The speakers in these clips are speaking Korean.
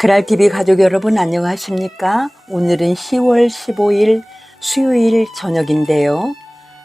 그랄TV 가족 여러분 안녕하십니까? 오늘은 10월 15일 수요일 저녁인데요.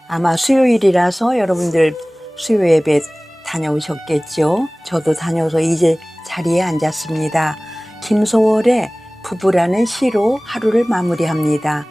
아마 수요일이라서 여러분들 수요 예배 다녀오셨겠죠? 저도 다녀서 이제 자리에 앉았습니다. 김소월의 부부라는 시로 하루를 마무리합니다.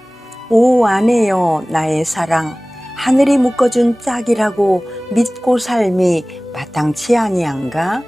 오 아내여 나의 사랑 하늘이 묶어준 짝이라고 믿고 삶이 마땅치 아니한가?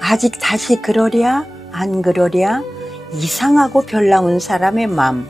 아직 다시 그러랴 안 그러랴? 이상하고 별 나온 사람의 맘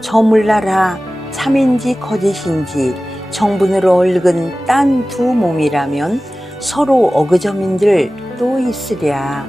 저물라라 참인지 거짓인지 정분으로 얽은 딴 두 몸이라면 서로 어그저민들 또 있으랴.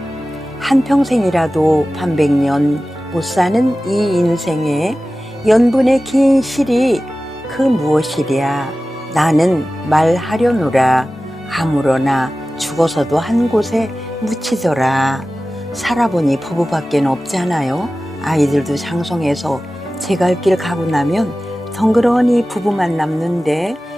한평생이라도 반백년 못 사는 이 인생에 연분의 긴 실이 그 무엇이랴? 나는 말하려노라. 아무러나 죽어서도 한 곳에 묻히더라 살아보니 부부밖에 없잖아요 아이들도 장성해서 제 갈 길 가고 나면 덩그러니 부부만 남는데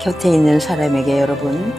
곁에 있는 사람에게 여러분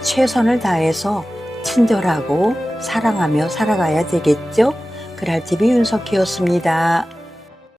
최선을 다해서 친절하고 사랑하며 살아가야 되겠죠? 그랄TV 윤석희였습니다.